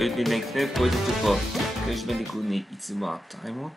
ölmemek ve pozitif ol. Göçmenlik ürünü itimi attı. Aymut.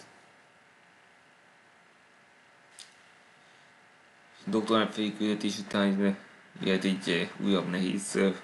Doktorem felküldetési tárgyra jött egy újabb nehéz szörv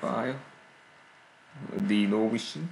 pálya. A Dino Mission.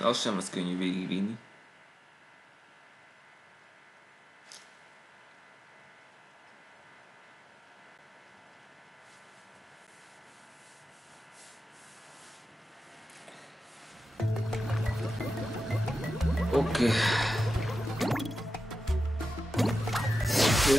Azt sem.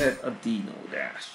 Jöhet a dinódás.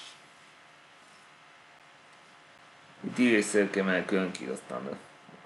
Itt írésszerűen kell meg külön ki, aztán a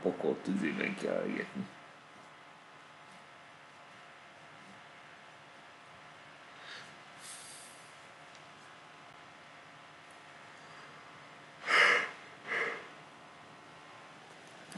pokol tüzében kell égetni.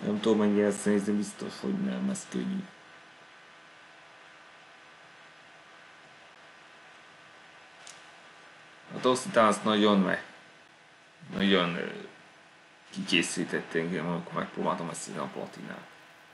Nem tudom mennyire ezt nézni, biztos, hogy nem, ez könnyű. Dance nagyon meg, nagyon kikészített engem, amikor megpróbáltam ezt a platinát.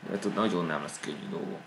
Hát nagyon nem lesz könnyű dolgom.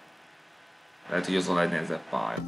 Lehet, hogy az a legnehezebb pálya.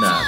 nem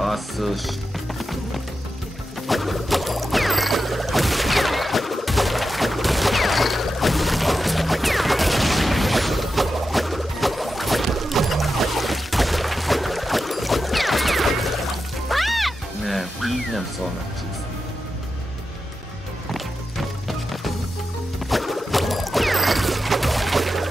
Asır.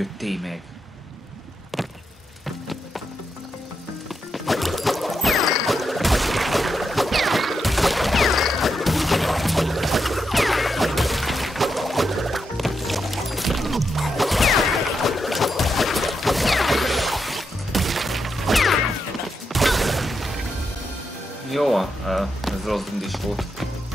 your teammate.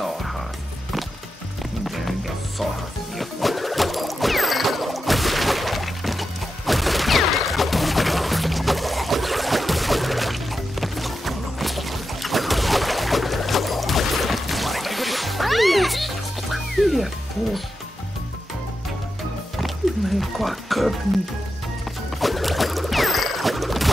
So hot.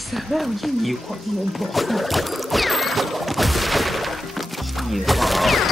三万亿年光年光。野。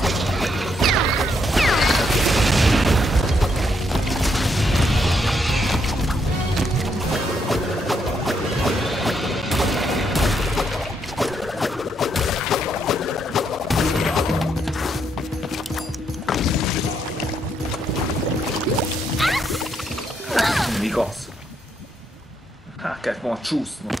шусно.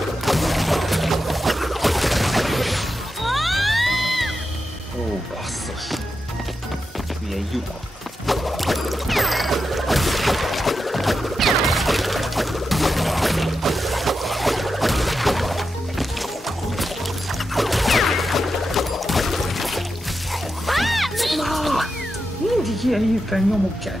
para mim é uma moqueada.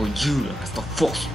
Hogy gyűlöm ezt a foszt!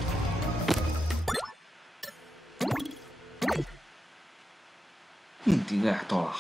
Mindig eltalál.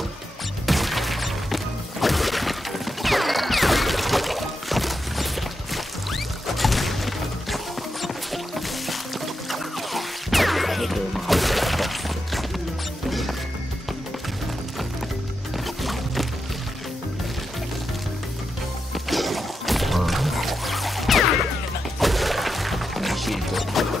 ールド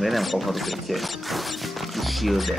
没那么好喝的感觉就是有点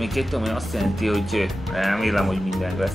még két ami azt jelenti, hogy remélem, hogy minden lesz.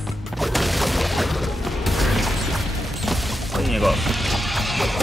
Lényeg az,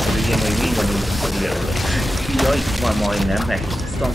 hogy ugye még minden úgy Jaj, már majdnem megcsúsztam.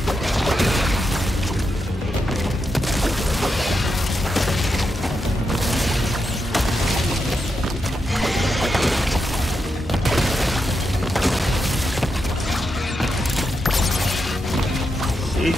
Shit,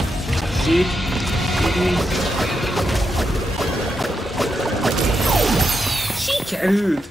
shit, Sikerült!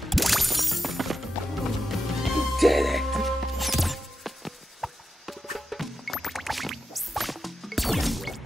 it!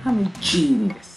I'm a genius.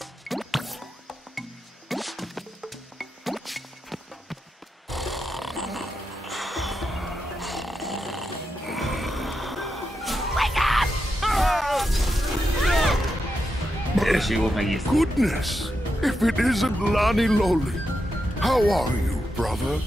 Chegou megész. Goodness! If it isn't Lani Loli. How are you, brother?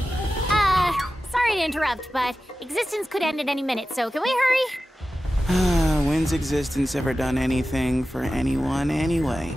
Sorry to interrupt, but existence could end at any minute, so can we hurry? When's existence ever done anything for anyone anyway?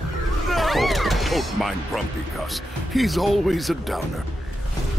Oh, don't mind Grumpy Gus. He's always a downer.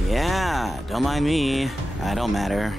Yeah, don't mind me. I don't matter.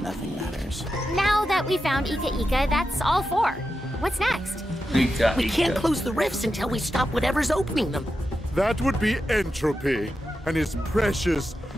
Nothing matters. Now that we found Ika Ika, that's all four. What's next? Ika, We can't close the rifts until we stop whatever's opening them. That would be entropy and his precious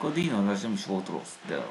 Akkor a dínozás nem is volt rossz, de a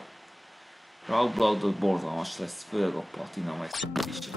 Rockbloodot borzalmas lesz, főleg a platina megszerzése.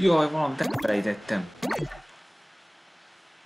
Jaj, valamit elfelejtettem.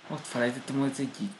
Ott felejtettem az egyik...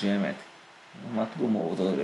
Gemet. Ma tu modo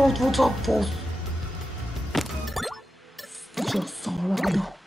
我操！我操！我操！你这骚浪的！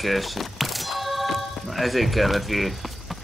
késik. Na ezért kellett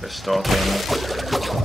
restartolni.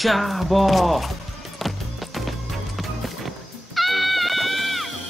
Picsába!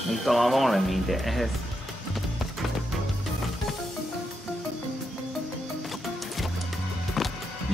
Még talán van remény, de ehhez...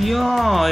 Ja,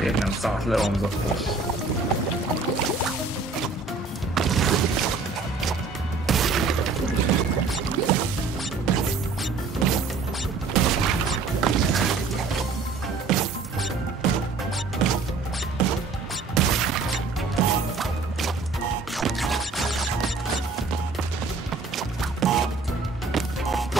Bilmiyorum saatler omza.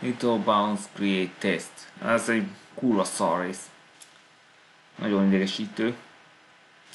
Little bounce create test as a cool stories. Nagyon idegesítő.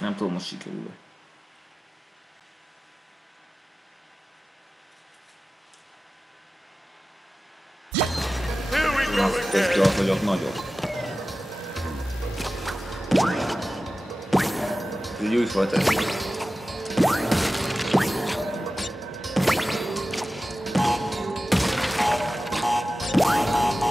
Nem tudom, most sikerül. Az vagyok nagyobb. Ez egy újfajta Itt,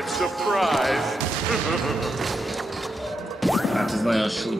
secret surprise. Hát ez nagyon súly.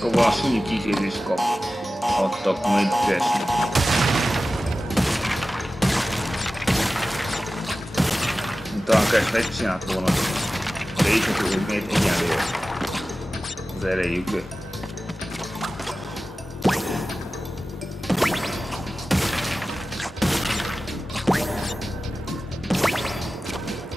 Valami súlyi kifejezést kap. Adtak majd üresnek. Talán Crash egy csinált volna. De így hogy miért egyenlő az erejükből.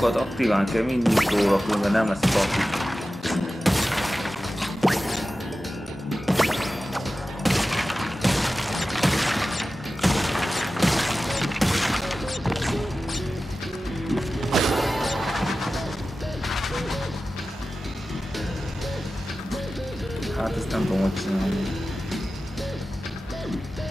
Ezeket a logókat aktiván kell mindig szóra, különben nem lesz papi.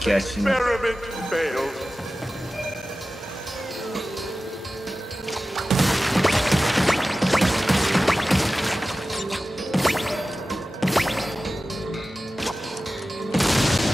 catching. Experiment failed.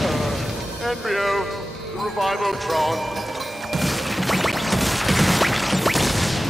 Uh, embryo, the Revivotron.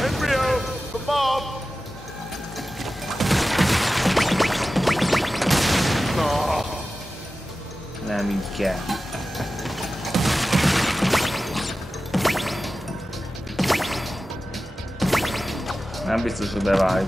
Embryo, the mob. Oh. Let me get. Nem biztos, hogy beválik.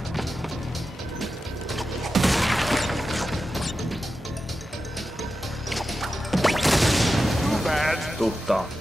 Tudtam.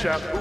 chapter.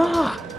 啊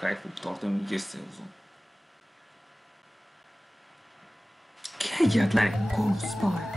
sokáig fog tartani, hogy összehozom. Kegyetlen gonosz baj!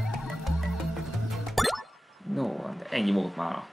No, de ennyi volt már a